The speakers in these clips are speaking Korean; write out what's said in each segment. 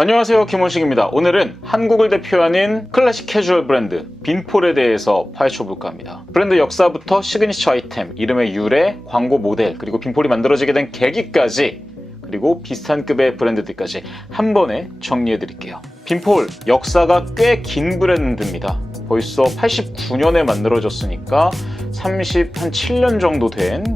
안녕하세요 김원식입니다. 오늘은 한국을 대표하는 클래식 캐주얼 브랜드 빈폴에 대해서 파헤쳐 볼까 합니다. 브랜드 역사부터 시그니처 아이템, 이름의 유래, 광고 모델 그리고 빈폴이 만들어지게 된 계기까지 그리고 비슷한 급의 브랜드들까지 한 번에 정리해 드릴게요. 빈폴 역사가 꽤 긴 브랜드입니다. 벌써 89년에 만들어졌으니까 30, 한 7년 정도 된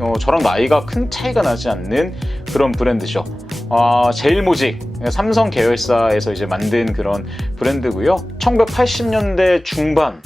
어, 저랑 나이가 큰 차이가 나지 않는 그런 브랜드죠 아, 제일모직 삼성 계열사에서 이제 만든 그런 브랜드고요. 1980년대 중반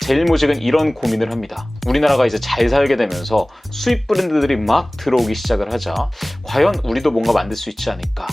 제일모직은 이런 고민을 합니다. 우리나라가 이제 잘 살게 되면서 수입 브랜드들이 막 들어오기 시작을 하자 과연 우리도 뭔가 만들 수 있지 않을까?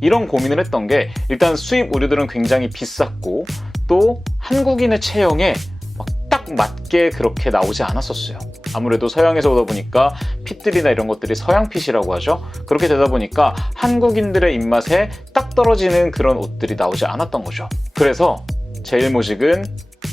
이런 고민을 했던 게 일단 수입 의류들은 굉장히 비쌌고 또 한국인의 체형에 막딱 맞게 그렇게 나오지 않았었어요. 아무래도 서양에서 오다 보니까 핏들이나 이런 것들이 서양 핏이라고 하죠. 그렇게 되다 보니까 한국인들의 입맛에 딱 떨어지는 그런 옷들이 나오지 않았던 거죠. 그래서 제일모직은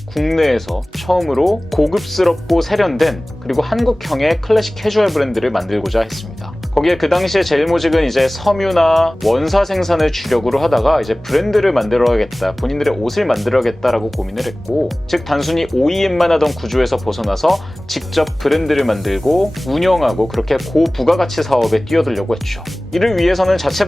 국내에서 처음으로 고급스럽고 세련된 그리고 한국형의 클래식 캐주얼 브랜드를 만들고자 했습니다. 거기에 그 당시에 제일모직은 이제 섬유나 원사 생산을 주력으로 하다가 이제 브랜드를 만들어야겠다, 본인들의 옷을 만들어야겠다라고 고민을 했고, 즉 단순히 OEM만 하던 구조에서 벗어나서 직접 브랜드를 만들고 운영하고 그렇게 고부가가치 사업에 뛰어들려고 했죠. 이를 위해서는 자체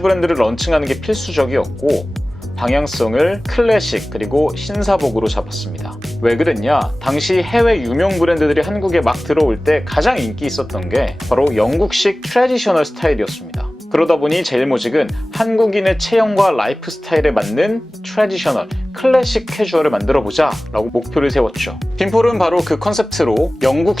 브랜드를 런칭하는 게 필수적이었고, 방향성을 클래식 그리고 신사복으로 잡았습니다. 왜 그랬냐? 당시 해외 유명 브랜드들이 한국에 막 들어올 때 가장 인기 있었던 게 바로 영국식 트레디셔널 스타일이었습니다. 그러다 보니 제일모직은 한국인의 체형과 라이프 스타일에 맞는 트레디셔널, 클래식 캐주얼을 만들어 보자 라고 목표를 세웠죠. 빈폴은 바로 그 컨셉트로 영국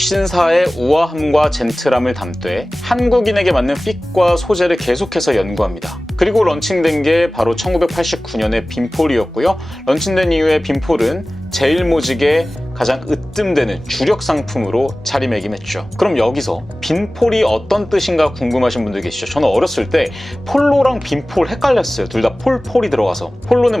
신사의 우아함과 젠틀함을 담되 한국인에게 맞는 핏과 소재를 계속해서 연구합니다. 그리고 런칭된 게 바로 1989년의 빈폴이었고요. 런칭된 이후에 빈폴은 제일모직의 가장 으뜸되는 주력 상품으로 자리매김했죠. 그럼 여기서 빈폴이 어떤 뜻인가 궁금하신 분들 계시죠? 저는 어렸을 때 폴로랑 빈폴 헷갈렸어요. 둘 다 폴폴이 들어가서. 폴로는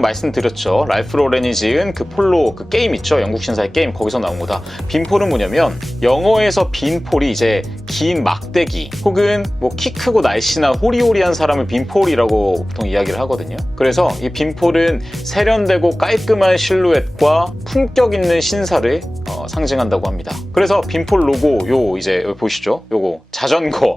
말씀드렸죠. 랄프 로렌이 지은 그 폴로 그 게임 있죠. 영국 신사의 게임 거기서 나온 거다. 빈폴은 뭐냐면 영어에서 빈폴이 이제 긴 막대기 혹은 뭐 키 크고 날씬한 호리호리한 사람을 빈폴이라고 보통 이야기를 하거든요. 그래서 이 빈폴은 세련되고 깔끔한 실루엣과 품격 있는 신사를 어, 상징한다고 합니다. 그래서 빈폴 로고 요 이제 보시죠. 요거 자전거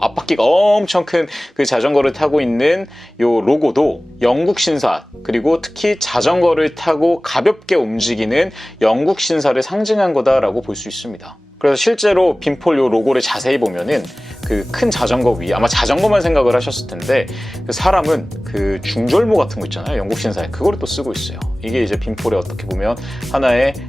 앞바퀴가 엄청 큰 그 자전거를 타고 있는 요 로고도 영국 신사 그리고 특히 자전거를 타고 가볍게 움직이는 영국 신사를 상징한 거다라고 볼 수 있습니다. 그래서 실제로 빈폴 요 로고를 자세히 보면은 그 큰 자전거 위에 아마 자전거만 생각을 하셨을 텐데 그 사람은 그 중절모 같은 거 있잖아요 영국 신사에. 그거를 또 쓰고 있어요. 이게 이제 빈폴의 어떻게 보면 하나의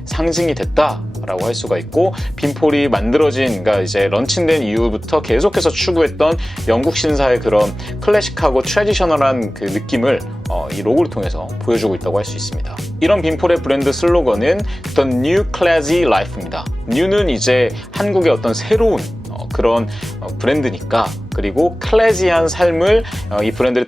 상징이 됐다 라고 할 수가 있고 빈폴이 만들어진 그러니까 이제 런칭된 이후부터 계속해서 추구했던 영국 신사의 그런 클래식하고 트레디셔널한 그 느낌을 어, 이 로고를 통해서 보여주고 있다고 할 수 있습니다. 이런 빈폴의 브랜드 슬로건은 The New Classy Life입니다. New는 이제 한국의 어떤 새로운 어, 그런 어, 브랜드니까 그리고 클래지한 삶을 어, 이 브랜드를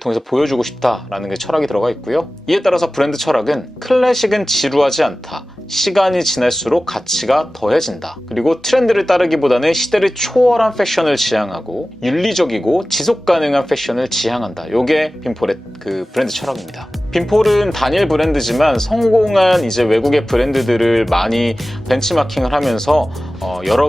통해서 보여주고 싶다라는 게 철학이 들어가 있고요. 이에 따라서 브랜드 철학은 클래식은 지루하지 않다. 시간이 지날수록 가치가 더해진다. 그리고 트렌드를 따르기보다는 시대를 초월한 패션을 지향하고 윤리적이고 지속 가능한 패션을 지향한다. 요게 빈폴의 그 브랜드 철학입니다. 빈폴은 단일 브랜드지만 성공한 이제 외국의 브랜드들을 많이 벤치마킹을 하면서 어, 여러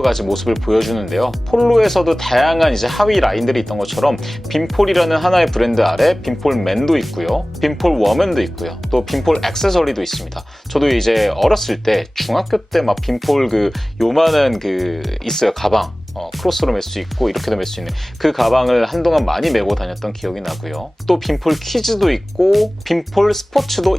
가지 모습을 보여주는데요. 폴로에서도 다양한 이제 하위 라인 들이 있던 것처럼 빈폴이라는 하나의 브랜드 아래 빈폴맨도 있고요. 빈폴 워맨도 있고요. 또 빈폴 액세서리도 있습니다. 저도 이제 어렸을 때 중학교 때 막 빈폴 그 요만한 그 있어요 가방. 어, 크로스로 멜수 있고 이렇게도 멜수 있는 그 가방을 한동안 많이 메고 다녔던 기억이 나고요. 또 빈폴 퀴즈도 있고 빈폴 스포츠도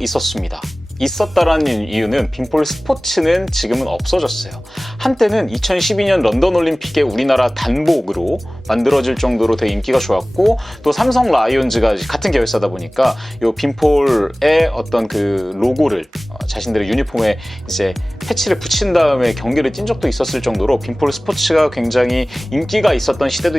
있었습니다. 있었다라는 이유는 빈폴 스포츠는 지금은 없어졌어요. 한때는 2012년 런던 올림픽에 우리나라 단복으로 만들어질 정도로 되게 인기가 좋았고 또 삼성 라이온즈가 같은 계열사다 보니까 이 빈폴의 어떤 그 로고를 어, 자신들의 유니폼에 이제 패치를 붙인 다음에 경기를 뛴 적도 있었을 정도로 빈폴 스포츠가 굉장히 인기가 있었던 시대도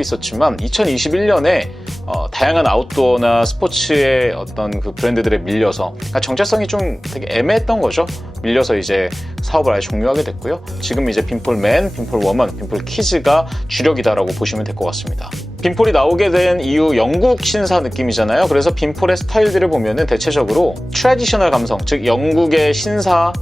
있었지만 2021년에 어, 다양한 아웃도어나 스포츠의 어떤 그 브랜드들에 밀려서 그러니까 정체성이 좀 되게 애매했던 거죠. 밀려서 이제 사업을 아예 종료하게 됐고요. 지금 이제 빈폴맨, 빈폴워먼, 빈폴 키즈가 주력이다라고 보시면 될 것 같습니다. 빈폴이 나오게 된 이유 영국 신사 느낌이잖아요. 그래서 빈폴의 스타일들을 보면은 대체적으로 트레디셔널 감성, 즉 영국의 신사,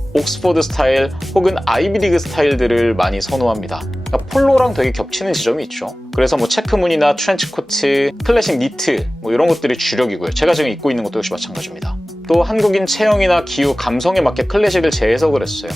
옥스포드 스타일 혹은 아이비리그 스타일들을 많이 선호합니다. 그러니까 폴로랑 되게 겹치는 지점이 있죠. 그래서 뭐 체크무늬나 트렌치 코트, 클래식 니트 뭐 이런 것들이 주력이고요. 제가 지금 입고 있는 것도 역시 마찬가지입니다. 또 한국인 체형이나 기후, 감성에 맞게 클래식을 재해석을 했어요.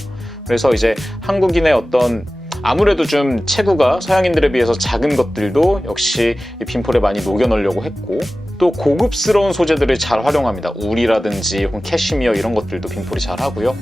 그래서 이제 한국인의 어떤 아무래도 좀 체구가 서양인들에 비해서 작은 것들도 역시 이 빈폴에 많이 녹여넣으려고 했고 또 고급스러운 소재들을 잘 활용합니다. 울이라든지 혹은 캐시미어 이런 것들도 빈폴이 잘 하고요.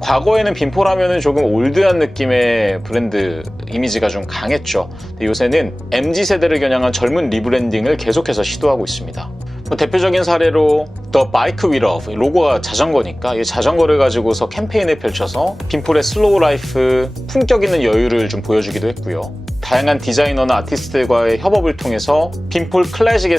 과거에는 빈폴 하면은 조금 올드한 느낌의 브랜드 이미지가 좀 강했죠. 요새는 MZ 세대를 겨냥한 젊은 리브랜딩을 계속해서 시도하고 있습니다. 뭐 대표적인 사례로 Bike We Love 로고가 자전거니까 이 자전거를 가지고서 캠페인을 펼쳐서 빈폴의 슬로우 라이프 품격 있는 여유를 좀 보여주기도 했고요. 다양한 디자이너나 아티스트들과의 협업을 통해서 빈폴 클래식의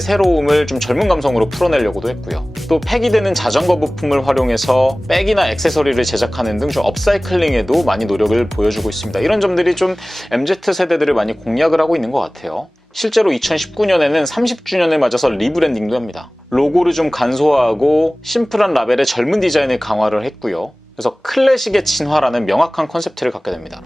새로움을 좀 젊은 감성으로 풀어내려고도 했고요. 또 폐기되는 자전거 부품을 활용해서 백이나 액세서리를 제작하는 등 좀 업사이클링에도 많이 노력을 보여주고 있습니다. 이런 점들이 좀 MZ 세대들을 많이 공략을 하고 있는 것 같아요. 실제로 2019년에는 30주년을 맞아서 리브랜딩도 합니다. 로고를 좀 간소화하고 심플한 라벨의 젊은 디자인을 강화를 했고요. 그래서 클래식의 진화라는 명확한 컨셉트를 갖게 됩니다.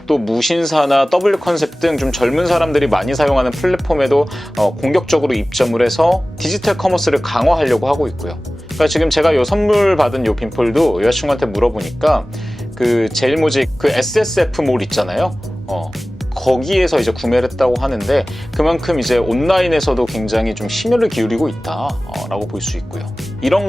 또 무신사나 W 컨셉 등 좀 젊은 사람들이 많이 사용하는 플랫폼에도 어, 공격적으로 입점을 해서 디지털 커머스를 강화하려고 하고 있고요. 그러니까 지금 제가 요 선물 받은 요 빈폴도 여자친구한테 물어보니까 그 제일 모직 그 SSF몰 있잖아요. 어, 거기에서 이제 구매를 했다고 하는데 그만큼 이제 온라인에서도 굉장히 좀 심혈을 기울이고 있다라고 볼 수 있고요. 이런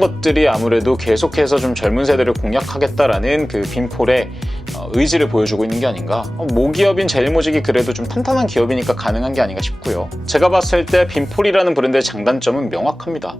것들이 아무래도 계속해서 좀 젊은 세대를 공략하겠다라는 그 빈폴의 어, 의지를 보여주고 있는 게 아닌가. 어, 모기업인 제일모직이 그래도 좀 탄탄한 기업이니까 가능한 게 아닌가 싶고요. 제가 봤을 때 빈폴이라는 브랜드의 장단점은 명확합니다.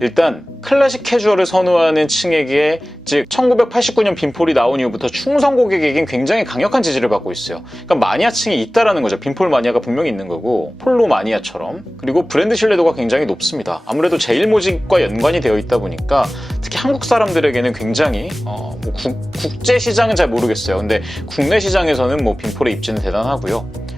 일단 클래식 캐주얼을 선호하는 층에게 즉 1989년 빈폴이 나온 이후부터 충성 고객에겐 굉장히 강력한 지지를 받고 있어요. 그러니까 마니아층이 있다라는 거죠. 빈폴 마니아가 분명히 있는 거고 폴로 마니아처럼 그리고 브랜드 신뢰도가 굉장히 높습니다. 아무래도 제일모직과 연관이 되어 있다 보니까 특히 한국 사람들에게는 굉장히 어, 뭐 국, 국제 시장은 잘 모르겠어요. 근데 국내 시장에서는 뭐 빈폴의 입지는 대단하고요.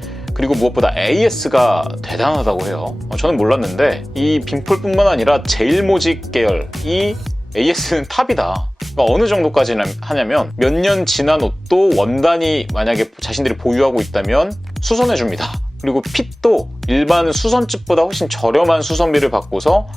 그리고 무엇보다 AS가 대단하다고 해요. 어, 저는 몰랐는데 이 빈폴뿐만 아니라 제일모직 계열 이 AS는 탑이다. 그러니까 어느 정도까지 하냐면 몇 년 지난 옷도 원단이 만약에 자신들이 보유하고 있다면 수선해 줍니다. 그리고 핏도 일반 수선집보다 훨씬 저렴한 수선비를 받고서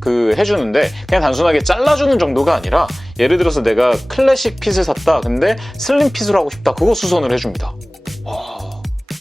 그 해주는데 그냥 단순하게 잘라주는 정도가 아니라 예를 들어서 내가 클래식 핏을 샀다 근데 슬림 핏을 하고 싶다 그거 수선을 해줍니다.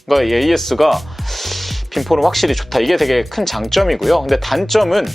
그러니까 AS가 빈폴은 확실히 좋다. 이게 되게 큰 장점이고요. 근데 단점은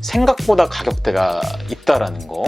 생각보다 가격대가 있다라는 거.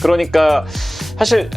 그러니까 사실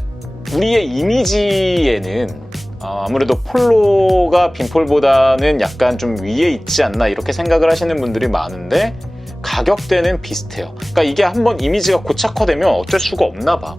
우리의 이미지에는 어, 아무래도 폴로가 빈폴보다는 약간 좀 위에 있지 않나 이렇게 생각을 하시는 분들이 많은데 가격대는 비슷해요. 그러니까 이게 한번 이미지가 고착화되면 어쩔 수가 없나 봐.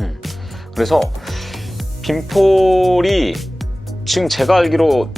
음. 그래서 빈폴이 지금 제가 알기로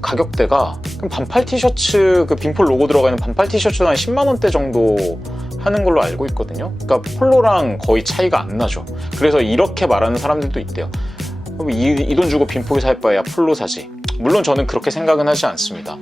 가격대가 반팔 티셔츠 그 빈폴 로고 들어가 있는 반팔 티셔츠는 한 10만 원대 정도 하는 걸로 알고 있거든요. 그러니까 폴로랑 거의 차이가 안 나죠. 그래서 이렇게 말하는 사람들도 있대요. 이돈 주고 빈폴 살 바에야 폴로 사지. 물론 저는 그렇게 생각은 하지 않습니다.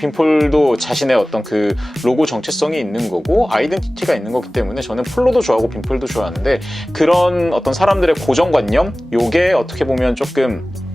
빈폴도 자신의 어떤 그 로고 정체성이 있는 거고 아이덴티티가 있는 거기 때문에 저는 폴로도 좋아하고 빈폴도 좋아하는데 그런 어떤 사람들의 고정관념 요게 어떻게 보면 조금 음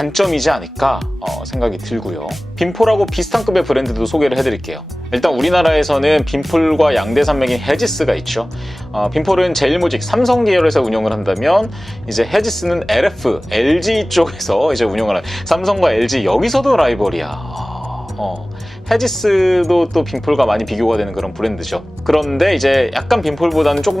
단점이지 않을까 어, 생각이 들고요. 빈폴하고 비슷한 급의 브랜드도 소개를 해드릴게요. 일단 우리나라에서는 빈폴과 양대 산맥인 헤지스가 있죠. 어, 빈폴은 제일모직 삼성 계열에서 운영을 한다면 이제 헤지스는 LF, LG 쪽에서 이제 운영을 한 삼성과 LG 여기서도 라이벌이야. 어, 헤지스도 또 빈폴과 많이 비교가 되는 그런 브랜드죠. 그런데 이제 약간 빈폴보다는 조금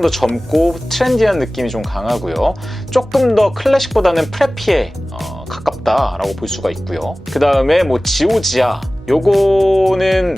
더 젊고 트렌디한 느낌이 좀 강하고요. 조금 더 클래식보다는 프레피에 어, 가깝다라고 볼 수가 있고요. 그 다음에 뭐 지오지아 요거는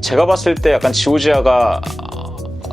제가 봤을 때 약간 지오지아가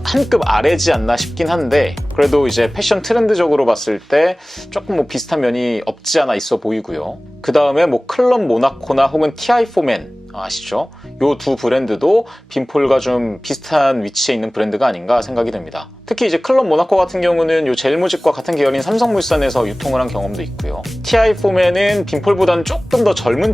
한급 아래지 않나 싶긴 한데 그래도 이제 패션 트렌드적으로 봤을 때 조금 뭐 비슷한 면이 없지 않아 있어 보이고요. 그 다음에 뭐 클럽 모나코나 혹은 TI4맨 아시죠? 요 두 브랜드도 빈폴과 좀 비슷한 위치에 있는 브랜드가 아닌가 생각이 됩니다. 특히 이제 클럽 모나코 같은 경우는 요 젤무직과 같은 계열인 삼성물산에서 유통을 한 경험도 있고요. TI 폼에는 빈폴보다는 조금 더 젊은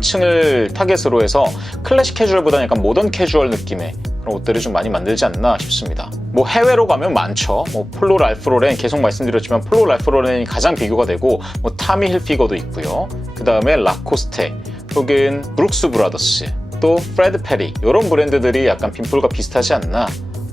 층을 타겟으로 해서 클래식 캐주얼보다는 약간 모던 캐주얼 느낌의 그런 옷들을 좀 많이 만들지 않나 싶습니다. 뭐 해외로 가면 많죠. 뭐 폴로 랄프로렌 계속 말씀드렸지만 폴로 랄프로렌이 가장 비교가 되고 뭐 타미 힐피거도 있고요. 그 다음에 라코스테 혹은 브룩스 브라더스 또 프레드 페리 이런 브랜드들이 약간 빈폴과 비슷하지 않나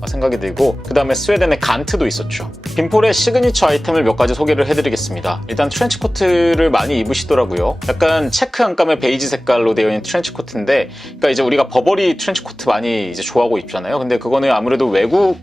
생각이 들고 그 다음에 스웨덴의 간트도 있었죠. 빈폴의 시그니처 아이템을 몇 가지 소개를 해드리겠습니다. 일단 트렌치 코트를 많이 입으시더라고요. 약간 체크 안감의 베이지 색깔로 되어 있는 트렌치 코트인데, 그러니까 이제 우리가 버버리 트렌치 코트 많이 이제 좋아하고 입잖아요. 근데 그거는 아무래도 외국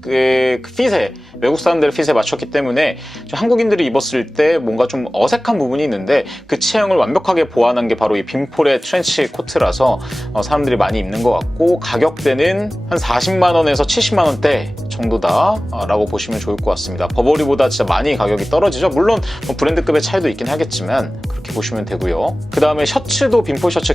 그 핏에 외국 사람들의 핏에 맞췄기 때문에 좀 한국인들이 입었을 때 뭔가 좀 어색한 부분이 있는데 그 체형을 완벽하게 보완한 게 바로 이 빈폴의 트렌치 코트라서 어, 사람들이 많이 입는 것 같고 가격대는 한 40만 원에서 70만 원대 정도다라고 보시면 좋을 것 같습니다. 버버리보다 진짜 많이 가격이 떨어지죠. 물론 뭐 브랜드급의 차이도 있긴 하겠지만 그렇게 보시면 되고요. 그 다음에 셔츠도 빈폴 셔츠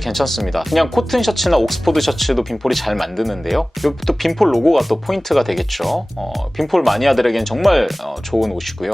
괜찮습니다. 그냥 코튼 셔츠나 옥스포드 셔츠도 빈폴이 잘 만드는데요. 또 빈폴 로고가 또 포인트가 되겠죠. 어, 빈폴 마니아들에겐 정말 어, 좋은 옷이고요.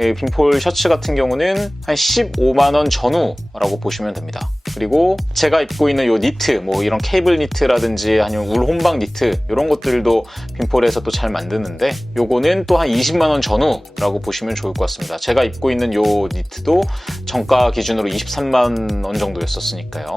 이 빈폴 셔츠 같은 경우는 한 15만 원 전후라고 보시면 됩니다. 그리고 제가 입고 있는 요 니트, 뭐 이런 케이블 니트라든지 아니면 울 혼방 니트 이런 것들도 빈폴에서 또 잘 만드는데 요거는 또 한 20만 원 전후라고 보시면 좋을 것 같습니다. 제가 입고 있는 요 니트도 정가 기준으로 23만 원 정도였었으니까요.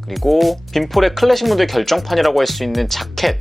그리고 빈폴의 클래식 무대 결정판이라고 할 수 있는 자켓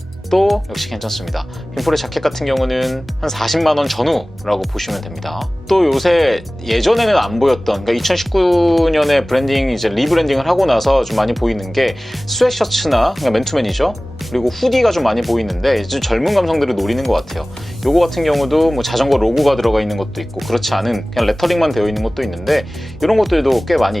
도 역시 괜찮습니다. 빈폴의 자켓 같은 경우는 한 40만 원 전후라고 보시면 됩니다. 또 요새 예전에는 안 보였던 그러니까 2019년에 브랜딩 이제 리브랜딩을 하고 나서 좀 많이 보이는 게 스웨셔츠나 그러니까 맨투맨이죠. 그리고 후디가 좀 많이 보이는데 이제 젊은 감성들을 노리는 것 같아요. 요거 같은 경우도 뭐 자전거 로고가 들어가 있는 것도 있고 그렇지 않은 그냥 레터링만 되어 있는 것도 있는데 이런 것들도 꽤 많이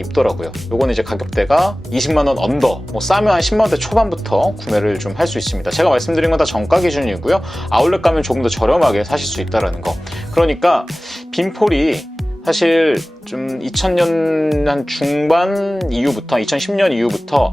입더라고요. 요거는 이제 가격대가 20만 원 언더, 뭐 싸면 한 10만 원대 초반부터 구매를 좀 할 수 있습니다. 제가 말씀드린 건 다 정가 기준이고요. 아울렛 가면 조금 더 저렴하게 사실 수 있다라는 거. 그러니까 빈폴이 사실 좀 2000년 한 중반 이후부터 2010년 이후부터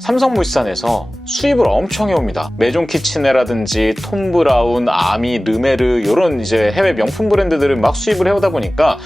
삼성물산에서 수입을 엄청 해옵니다. 메종 키치네라든지 톰 브라운, 아미, 르메르 이런 이제 해외 명품 브랜드들을 막 수입을 해오다 보니까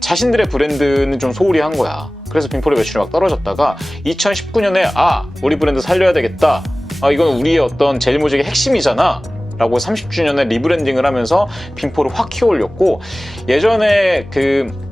자신들의 브랜드는 좀 소홀히 한 거야. 그래서 빈폴의 매출이 막 떨어졌다가 2019년에 아 우리 브랜드 살려야 되겠다. 아 이건 우리의 어떤 제일모직의 핵심이잖아. 라고 30주년에 리브랜딩을 하면서 빈폴을 확 키워올렸고 예전에 그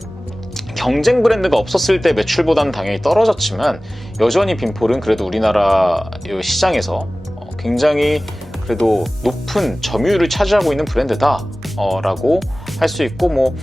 경쟁 브랜드가 없었을 때 매출보다는 당연히 떨어졌지만 여전히 빈폴은 그래도 우리나라 이 시장에서 어, 굉장히 그래도 높은 점유율을 차지하고 있는 브랜드다라고 할 수 있고 뭐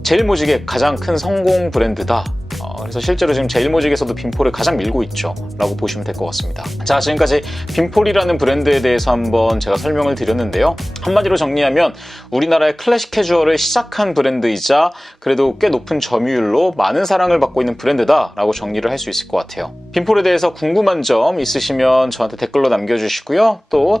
제일 모직의 가장 큰 성공 브랜드다. 어, 그래서 실제로 지금 제일모직에서도 빈폴을 가장 밀고 있죠. 라고 보시면 될 것 같습니다. 자, 지금까지 빈폴이라는 브랜드에 대해서 한번 제가 설명을 드렸는데요. 한마디로 정리하면 우리나라의 클래식 캐주얼을 시작한 브랜드이자 그래도 꽤 높은 점유율로 많은 사랑을 받고 있는 브랜드다 라고 정리를 할 수 있을 것 같아요. 빈폴에 대해서 궁금한 점 있으시면 저한테 댓글로 남겨주시고요. 또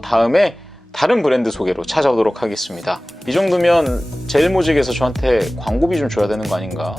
다음에 다른 브랜드 소개로 찾아오도록 하겠습니다. 이 정도면 제일모직에서 저한테 광고비 좀 줘야 되는 거 아닌가?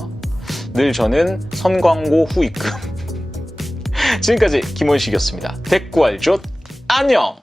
늘 저는 선광고 후입금. 지금까지 김원식이었습니다. 대꾸알죠? 안녕!